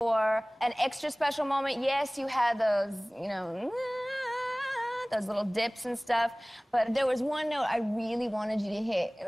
For an extra special moment, yes, you had those, you know, those little dips and stuff, but there was one note I really wanted you to hit.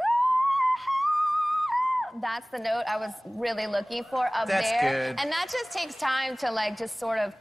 That's the note I was really looking for up That's there. good. And that just takes time to like just sort of